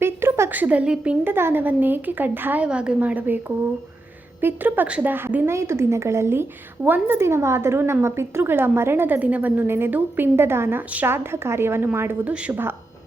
ಪಿತೃಪಕ್ಷದಲ್ಲಿ ಪಿಂಡದಾನವನ್ನೇಕೆ ಕಡ್ಡಾಯವಾಗಿ ಮಾಡಬೇಕು? ಪಿತೃಪಕ್ಷದ ಹದಿನೈದು ದಿನಗಳಲ್ಲಿ ಒಂದು ದಿನವಾದರೂ ನಮ್ಮ ಪಿತೃಗಳ ಮರಣದ ದಿನವನ್ನು ನೆನೆದು ಪಿಂಡದಾನ, ಶ್ರಾದ್ದ ಕಾರ್ಯವನ್ನು ಮಾಡುವುದು ಶುಭ.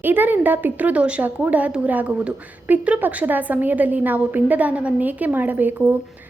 ಇದರಿಂದ ಪಿತೃದೋಷ ಕೂಡ ದೂರಾಗುವುದು. ಪಿತೃಪಕ್ಷದ ಸಮಯದಲ್ಲಿ ನಾವು ಪಿಂಡದಾನವನ್ನೇಕೆ ಮಾಡಬೇಕು?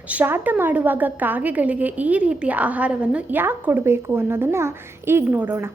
ಶ್ರಾದ್ದ ಮಾಡುವಾಗ ಕಾಗೆಗಳಿಗೆ ಈ ರೀತಿಯ ಆಹಾರವನ್ನು ಯಾಕೆ ಕೊಡಬೇಕು ಅನ್ನೋದನ್ನು ಈಗ ನೋಡೋಣ.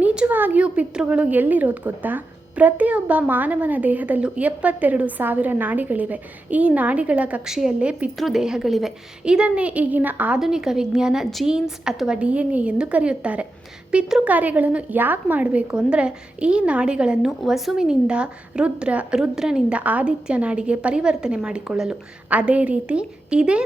ನಿಜವಾಗಿಯೂ ಪಿತೃಗಳು ಎಲ್ಲಿರೋದು ಗೊತ್ತಾ? ಪ್ರತಿಯೊಬ್ಬ ಮಾನವನ ದೇಹದಲ್ಲೂ ಎಪ್ಪತ್ತೆರಡು ಸಾವಿರ ನಾಡಿಗಳಿವೆ. ಈ ನಾಡಿಗಳ ಕಕ್ಷೆಯಲ್ಲೇ ಪಿತೃದೇಹಗಳಿವೆ. ಇದನ್ನೇ ಈಗಿನ ಆಧುನಿಕ ವಿಜ್ಞಾನ ಜೀನ್ಸ್ ಅಥವಾ ಡಿ ಎನ್ ಎ ಎಂದು ಕರೆಯುತ್ತಾರೆ. ಪಿತೃ ಕಾರ್ಯಗಳನ್ನು ಯಾಕೆ ಮಾಡಬೇಕು ಅಂದರೆ, ಈ ನಾಡಿಗಳನ್ನು ವಸುವಿನಿಂದ ರುದ್ರ, ರುದ್ರನಿಂದ ಆದಿತ್ಯ ನಾಡಿಗೆ ಪರಿವರ್ತನೆ ಮಾಡಿಕೊಳ್ಳಲು. ಅದೇ ರೀತಿ, ಇದೇ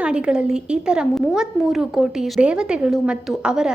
ನಾಡಿಗಳಲ್ಲಿ ಇತರ ಮೂವತ್ತ್ಮೂರು ಕೋಟಿ ದೇವತೆಗಳು ಮತ್ತು ಅವರ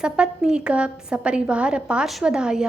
ಸಪತ್ನೀಕ ಸಪರಿವಾರ ಪಾರ್ಶ್ವದಾಯ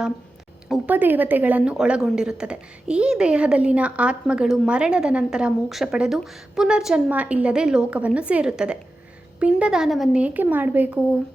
ಉಪದೇವತೆಗಳನ್ನು ಒಳಗೊಂಡಿರುತ್ತದೆ. ಈ ದೇಹದಲ್ಲಿನ ಆತ್ಮಗಳು ಮರಣದ ನಂತರ ಮೋಕ್ಷ ಪಡೆದು ಪುನರ್ಜನ್ಮ ಇಲ್ಲದೆ ಲೋಕವನ್ನು ಸೇರುತ್ತದೆ. ಪಿಂಡದಾನವನ್ನೇಕೆ ಮಾಡಬೇಕು?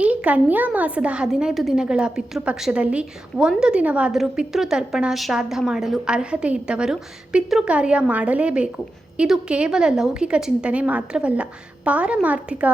ಈ ಕನ್ಯಾ ಮಾಸದ ಹದಿನೈದು ದಿನಗಳ ಪಿತೃಪಕ್ಷದಲ್ಲಿ ಒಂದು ದಿನವಾದರೂ ಪಿತೃತರ್ಪಣ ಶ್ರಾದ್ದ ಮಾಡಲು ಅರ್ಹತೆ ಇದ್ದವರು ಪಿತೃಕಾರ್ಯ ಮಾಡಲೇಬೇಕು. ಇದು ಕೇವಲ ಲೌಕಿಕ ಚಿಂತನೆ ಮಾತ್ರವಲ್ಲ, ಪಾರಮಾರ್ಥಿಕ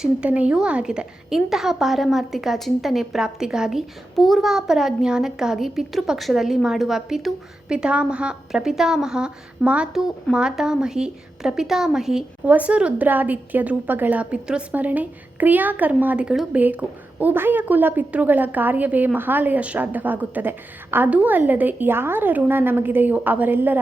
ಚಿಂತನೆಯೂ ಆಗಿದೆ. ಇಂತಹ ಪಾರಮಾರ್ಥಿಕ ಚಿಂತನೆ ಪ್ರಾಪ್ತಿಗಾಗಿ, ಪೂರ್ವಾಪರ ಜ್ಞಾನಕ್ಕಾಗಿ ಪಿತೃಪಕ್ಷದಲ್ಲಿ ಮಾಡುವ ಪಿತು, ಪಿತಾಮಹ, ಪ್ರಪಿತಾಮಹ, ಮಾತು, ಮಾತಾಮಹಿ, ಪ್ರಪಿತಾಮಹಿ, ವಸುರುದ್ರಾದಿತ್ಯ ರೂಪಗಳ ಪಿತೃಸ್ಮರಣೆ, ಕ್ರಿಯಾಕರ್ಮಾದಿಗಳು ಬೇಕು. ಉಭಯ ಕುಲ ಪಿತೃಗಳ ಕಾರ್ಯವೇ ಮಹಾಲಯ ಶ್ರಾದ್ದವಾಗುತ್ತದೆ. ಅದೂ ಅಲ್ಲದೆ ಯಾರ ಋಣ ನಮಗಿದೆಯೋ ಅವರೆಲ್ಲರ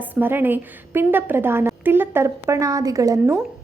ಸ್ಮರಣೆ ಪಿಂಡ ಪ್ರದಾನ ತಿಲತರ್ಪಣಾದಿಗಳನ್ನು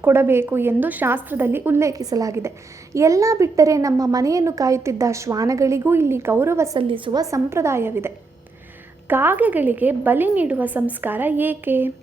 ಕೊಡಬೇಕು ಎಂದು ಶಾಸ್ತ್ರದಲ್ಲಿ ಉಲ್ಲೇಖಿಸಲಾಗಿದೆ. ಎಲ್ಲ ಬಿಟ್ಟರೆ ನಮ್ಮ ಮನೆಯನ್ನು ಕಾಯುತ್ತಿದ್ದ ಶ್ವಾನಗಳಿಗೂ ಇಲ್ಲಿ ಗೌರವ ಸಲ್ಲಿಸುವ ಸಂಪ್ರದಾಯವಿದೆ. ಕಾಗೆಗಳಿಗೆ ಬಲಿ ನೀಡುವ ಸಂಸ್ಕಾರ ಏಕೆ?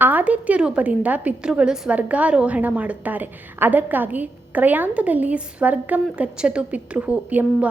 ಆದಿತ್ಯ ರೂಪದಿಂದ ಪಿತೃಗಳು ಸ್ವರ್ಗಾರೋಹಣ ಮಾಡುತ್ತಾರೆ. ಅದಕ್ಕಾಗಿ ಕ್ರಯಾಂತದಲ್ಲಿ ಸ್ವರ್ಗಂ ಗಚ್ಚತು ಪಿತೃಹು ಎಂಬ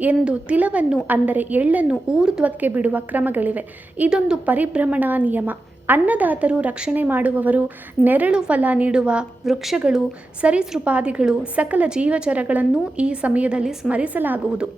ಎಂದು ತಿಲವನ್ನು ಅಂದರೆ ಎಳ್ಳನ್ನು ಊರ್ಧ್ವಕ್ಕೆ ಬಿಡುವ ಕ್ರಮಗಳಿವೆ. ಇದೊಂದು ಪರಿಭ್ರಮಣಾ ನಿಯಮ. ಅನ್ನದಾತರು ರಕ್ಷಣೆ ಮಾಡುವವರು, ನೆರಳು ಫಲ ನೀಡುವ ವೃಕ್ಷಗಳು, ಸರೀಸೃಪಾದಿಗಳು, ಸಕಲ ಜೀವಚರಗಳನ್ನೂ ಈ ಸಮಯದಲ್ಲಿ ಸ್ಮರಿಸಲಾಗುವುದು.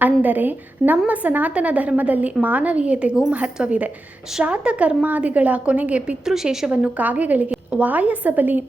ಅಂದರೆ, ನಮ್ಮ ಸನಾತನ ಧರ್ಮದಲ್ಲಿ ಮಾನವೀಯತೆಗೂ ಮಹತ್ವವಿದೆ. ಶ್ರಾದ್ದ ಕರ್ಮಾದಿಗಳ ಕೊನೆಗೆ ಪಿತೃಶೇಷವನ್ನು ಕಾಗೆಗಳಿಗೆ ವಾಯಸಬಲಿ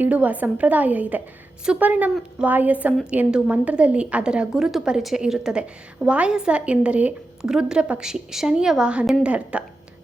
ಇಡುವ ಸಂಪ್ರದಾಯ ಇದೆ. ಸುಪರ್ಣಂ ವಾಯಸಂ ಎಂದು ಮಂತ್ರದಲ್ಲಿ ಅದರ ಗುರುತು ಪರಿಚಯ ಇರುತ್ತದೆ. ವಾಯಸ ಎಂದರೆ ಗೃದ್ರ ಪಕ್ಷಿ ಶನಿಯ ವಾಹನ ಎಂದರ್ಥ.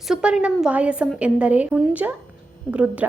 ಸುಪರ್ಣಂ ವಾಯಸಂ ಎಂದರೆ ಹುಂಜ ಗೃದ್ರ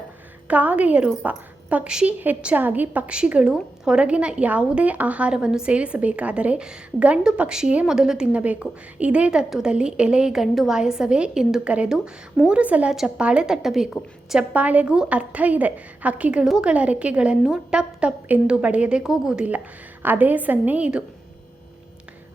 ಕಾಗೆಯ ರೂಪ. ಪಕ್ಷಿ ಹೆಚ್ಚಾಗಿ ಪಕ್ಷಿಗಳು ಹೊರಗಿನ ಯಾವುದೇ ಆಹಾರವನ್ನು ಸೇವಿಸಬೇಕಾದರೆ ಗಂಡು ಪಕ್ಷಿಯೇ ಮೊದಲು ತಿನ್ನಬೇಕು. ಇದೇ ತತ್ವದಲ್ಲಿ ಎಲೆ, ಗಂಡು ವಾಯಸವೇ ಎಂದು ಕರೆದು ಮೂರು ಸಲ ಚಪ್ಪಾಳೆ ತಟ್ಟಬೇಕು. ಚಪ್ಪಾಳೆಗೂ ಅರ್ಥ ಇದೆ. ಹಕ್ಕಿಗಳುಗಳ ರೆಕ್ಕೆಗಳನ್ನು ಟಪ್ ಟಪ್ ಎಂದು ಬಡೆಯದೆ ಕೂಗುವುದಿಲ್ಲ. ಅದೇ ಸನ್ನೆ ಇದು.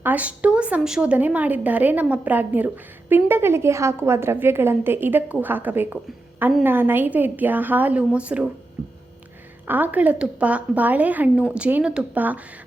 ಅಷ್ಟೂ ಸಂಶೋಧನೆ ಮಾಡಿದ್ದಾರೆ ನಮ್ಮ ಪ್ರಾಜ್ಞರು. ಪಿಂಡಗಳಿಗೆ ಹಾಕುವ ದ್ರವ್ಯಗಳಂತೆ ಇದಕ್ಕೂ ಹಾಕಬೇಕು. ಅನ್ನ, ನೈವೇದ್ಯ, ಹಾಲು, ಮೊಸರು, ಆಕಳ ತುಪ್ಪ, ಬಾಳೆಹಣ್ಣು ಜೇನುತುಪ್ಪ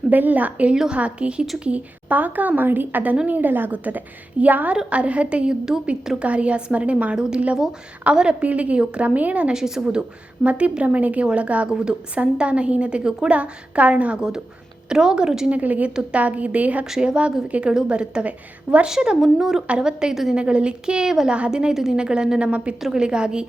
ಬೆಲ್ಲ, ಎಳ್ಳು ಹಾಕಿ, ಹಿಚುಕಿ, ಪಾಕ ಮಾಡಿ ಅದನ್ನು ನೀಡಲಾಗುತ್ತದೆ. ಯಾರು ಅರ್ಹತೆಯಿದ್ದು ಪಿತೃಕಾರ್ಯ ಸ್ಮರಣೆ ಮಾಡುವುದಿಲ್ಲವೋ, ಅವರ ಪೀಳಿಗೆಯು ಕ್ರಮೇಣ ನಶಿಸುವುದು, ಮತಿಭ್ರಮಣೆಗೆ ಒಳಗಾಗುವುದು, ಸಂತಾನಹೀನತೆಗೂ ಕೂಡ ಕಾರಣ ಆಗುವುದು ರೋಗ ರುಜಿನಗಳಿಗೆ ತುತ್ತಾಗಿ ದೇಹ ಕ್ಷಯವಾಗುವಿಕೆಗಳು ಬರುತ್ತವೆ. ವರ್ಷದ ಮುನ್ನೂರು ಅರವತ್ತೈದು ದಿನಗಳಲ್ಲಿ ಕೇವಲ ಹದಿನೈದು ದಿನಗಳನ್ನು ನಮ್ಮ ಪಿತೃಗಳಿಗಾಗಿ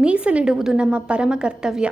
ಮೀಸಲಿಡುವುದು ನಮ್ಮ ಪರಮ ಕರ್ತವ್ಯ.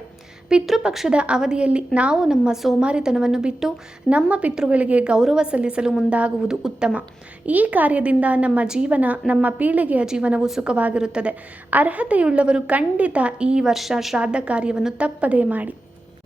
ಪಿತೃಪಕ್ಷದ ಅವಧಿಯಲ್ಲಿ ನಾವು ನಮ್ಮ ಸೋಮಾರಿತನವನ್ನು ಬಿಟ್ಟು ನಮ್ಮ ಪಿತೃಗಳಿಗೆ ಗೌರವ ಸಲ್ಲಿಸಲು ಮುಂದಾಗುವುದು ಉತ್ತಮ. ಈ ಕಾರ್ಯದಿಂದ ನಮ್ಮ ಜೀವನ, ನಮ್ಮ ಪೀಳಿಗೆಯ ಜೀವನವು ಸುಖವಾಗಿರುತ್ತದೆ. ಅರ್ಹತೆಯುಳ್ಳವರು ಖಂಡಿತ ಈ ವರ್ಷ ಶ್ರಾದ್ದ ಕಾರ್ಯವನ್ನು ತಪ್ಪದೇ ಮಾಡಿ.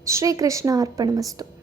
ಶ್ರೀಕೃಷ್ಣ ಅರ್ಪಣಮಸ್ತು.